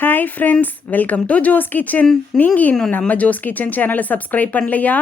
Hi friends welcome to Jo's kitchen நீங்கள் இன்னும் நம்ம ஜோஸ் கிச்சன் சேனலை சப்ஸ்கிரைப் பண்ணலையா?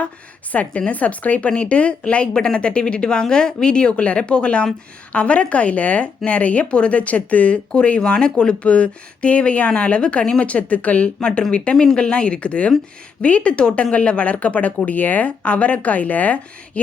சட்டுன்னு சப்ஸ்கிரைப் பண்ணிவிட்டு லைக் பட்டனை தட்டி விட்டுட்டு வாங்க. வீடியோக்குள்ளார போகலாம். அவரைக்காயில் நிறைய புரதச்சத்து குறைவான கொழுப்பு தேவையான அளவு கனிமச்சத்துக்கள் மற்றும் விட்டமின்கள்லாம் இருக்குது. வீட்டு தோட்டங்களில் வளர்க்கப்படக்கூடிய அவரைக்காயில்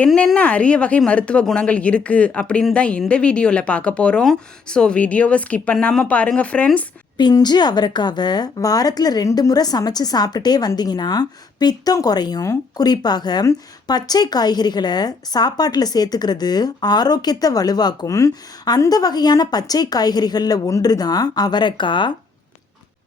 என்னென்ன அரிய வகை மருத்துவ குணங்கள் இருக்குது அப்படின்னு தான் இந்த வீடியோவில் பார்க்க போகிறோம் ஸோ வீடியோவை ஸ்கிப் பண்ணாமல் பாருங்கள் ஃப்ரெண்ட்ஸ் பிஞ்சு அவரைக்காவை வாரத்தில் ரெண்டு முறை சமைச்சு சாப்பிட்டுட்டே வந்தீங்கன்னா பித்தம் குறையும். குறிப்பாக பச்சை காய்கறிகளை சாப்பாட்டில் சேர்த்துக்கிறது ஆரோக்கியத்தை வலுவாக்கும். அந்த வகையான பச்சை காய்கறிகளில் ஒன்று தான் அவரைக்காய்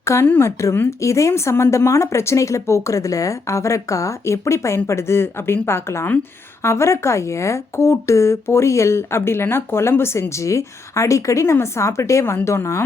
கண் மற்றும் இதயம் சம்பந்தமான பிரச்சனைகளை போக்குறதுல அவரைக்காய் எப்படி பயன்படுது அப்படின்னு பார்க்கலாம். அவரைக்காயை கூட்டு பொரியல் அப்படி இல்லைன்னா குழம்பு செஞ்சு அடிக்கடி நம்ம சாப்பிட்டுட்டே வந்தோன்னா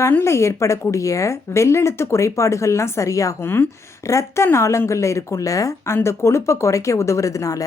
கண்ணில் ஏற்படக்கூடிய வெள்ளெழுத்து குறைபாடுகள்லாம் சரியாகும். இரத்த நாளங்களில் இருக்கும்ல அந்த கொழுப்பை குறைக்க உதவுறதுனால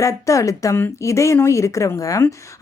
இரத்த அழுத்தம் இதய நோய் இருக்கிறவங்க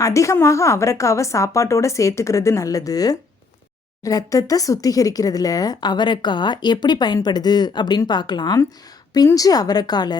அதிகமாக அவரைக்காவை சாப்பாட்டோட சேர்த்துக்கிறது நல்லது. ரத்தத்தை சுத்திகரிக்கிறதுல அவரைக்காய் எப்படி பயன்படுது அப்படின்னு பார்க்கலாம் பிஞ்சு அவரைக்கால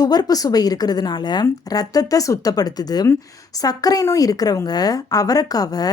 துவர்ப்பு சுவை இருக்கிறதுனால ரத்தத்தை சுத்தப்படுத்துது. சர்க்கரை நோய் இருக்கிறவங்க அவரைக்காவை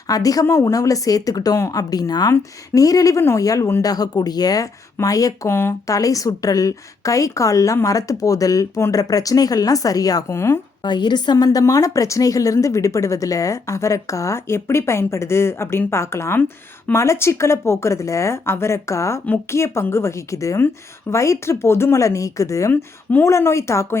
அதிகமாக உணவில் சேர்த்துக்கிட்டோம் அப்படின்னா நீரிழிவு நோயால் உண்டாகக்கூடிய மயக்கம் தலை சுற்றல் கை கால்லாம் மரத்து போதல் போன்ற பிரச்சனைகள்லாம் சரியாகும். இரு சம்பந்தமான பிரச்சனைகள்லேருந்து விடுபடுவதில் அவரக்காய் எப்படி பயன்படுது அப்படின்னு பார்க்கலாம். மலச்சிக்கலை போக்குறதுல அவரக்காய் முக்கிய பங்கு வகிக்குது. வயிற்று பொதுமலை நீக்குது. மூல நோய் தாக்கம்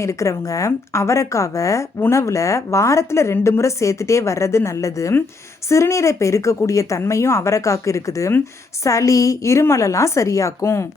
இருக்கிறவங்க அவரக்காவை உணவில் வாரத்தில் ரெண்டு முறை சேர்த்துட்டே வர்றது நல்லது. சிறுநீரை பெருக்கக்கூடிய தன்மையும் அவரைக்காக்கு இருக்குது. சளி இருமலெல்லாம் சரியாக்கும்.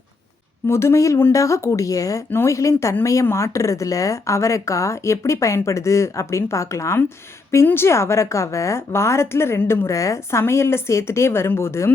முதுமையில் உண்டாகக்கூடிய நோய்களின் தன்மையை மாற்றுறதுல அவரைக்காய் எப்படி பயன்படுது அப்படின்னு பார்க்கலாம். பிஞ்சு அவரைக்காவை வாரத்தில் ரெண்டு முறை சமையலில் சேர்த்துட்டே வரும்போது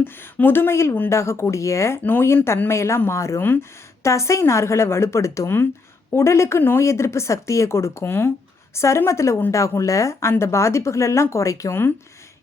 முதுமையில் உண்டாகக்கூடிய நோயின் தன்மையெல்லாம் மாறும். தசை நார்களை வலுப்படுத்தும். உடலுக்கு நோய் எதிர்ப்பு சக்தியை கொடுக்கும். சருமத்தில் உண்டாகும்ல அந்த பாதிப்புகளெல்லாம் குறைக்கும்.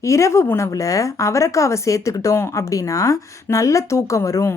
இரவு உணவில் அவரைக்காவை சேர்த்துக்கிட்டோம் அப்படின்னா நல்ல தூக்கம் வரும்.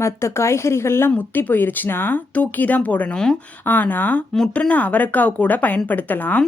மற்ற காய்கறிகள்லாம் முத்தி போயிருச்சுன்னா தூக்கி தான் போடணும். ஆனால் முற்றின அவரைக்காவை கூட பயன்படுத்தலாம்.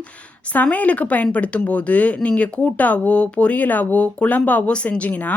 சமையலுக்கு பயன்படுத்தும் போது நீங்கள் கூட்டாவோ பொரியலாவோ குழம்பாவோ செஞ்சிங்கன்னா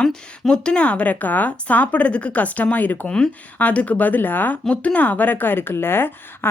முத்துன அவரைக்காய் சாப்பிட்றதுக்கு கஷ்டமாக இருக்கும். அதுக்கு பதிலாக முத்துன அவரைக்காய் இருக்குல்ல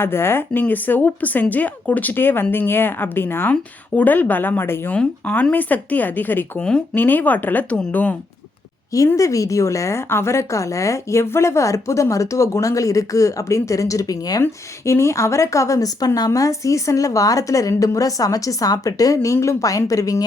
அதை நீங்கள் சூப்பு செஞ்சு குடிச்சிட்டே வந்தீங்க அப்படின்னா உடல் பலமடையும் ஆண்மை சக்தி அதிகரிக்கும் நினைவாற்றலை தூண்டும். இந்த வீடியோவில் அவரைக்கால எவ்வளவு அற்புத மருத்துவ குணங்கள் இருக்குது அப்படின்னு தெரிஞ்சிருப்பீங்க. இனி அவரைக்காவை மிஸ் பண்ணாமல் சீசனில் வாரத்தில் ரெண்டு முறை சமைச்சு சாப்பிட்டுட்டு நீங்களும் பயன்பெறுவீங்க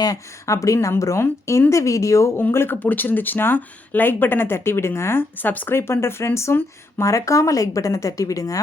அப்படின்னு நம்புகிறோம் இந்த வீடியோ உங்களுக்கு பிடிச்சிருந்துச்சுன்னா லைக் பட்டனை தட்டி விடுங்க. சப்ஸ்கிரைப் பண்ணுற ஃப்ரெண்ட்ஸும் மறக்காமல் லைக் பட்டனை தட்டி விடுங்க.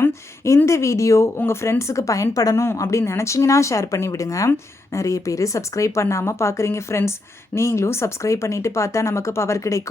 இந்த வீடியோ உங்கள் ஃப்ரெண்ட்ஸுக்கு பயன்படணும் அப்படின்னு நினச்சிங்கன்னா ஷேர் பண்ணி விடுங்க. நிறைய பேர் சப்ஸ்கிரைப் பண்ணாமல் பார்க்குறீங்க ஃப்ரெண்ட்ஸ் நீங்களும் சப்ஸ்கிரைப் பண்ணிவிட்டு பார்த்தா நமக்கு பவர் கிடைக்கும்.